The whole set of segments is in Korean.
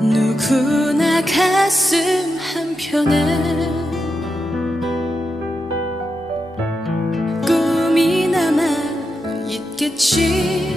누구나 가슴 한편에 꿈이 남아 있겠지.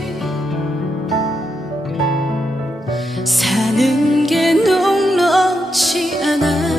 사는 게 녹록지 않아.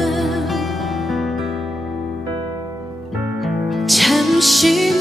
잠시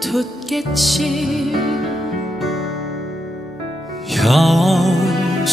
묻어뒀겠지.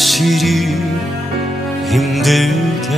현실이 힘들게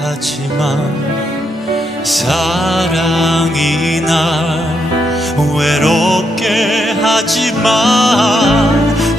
하지만 사랑이 날 외롭게 하지만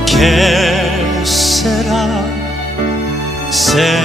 개세라 세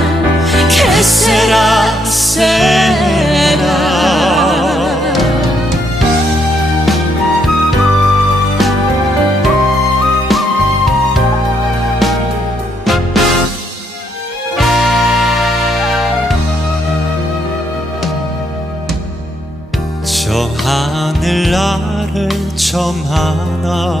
나를 점하나.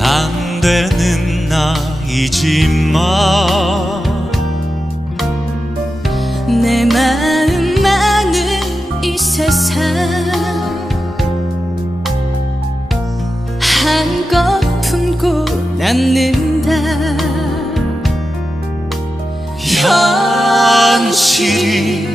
안 되는 나이지만 내 마음 많은 이 세상 한껏 품고 남는다. 현실이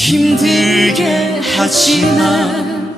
힘들게 하지만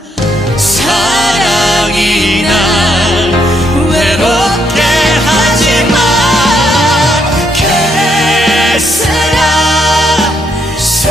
사랑이 날 외롭게 하지만 개세라 세라.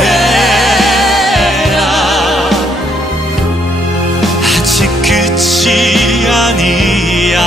아직 끝이 아니야.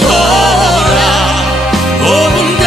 오라 온다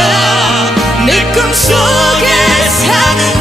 내 꿈속에 사는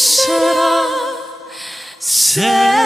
그날 개세라 세라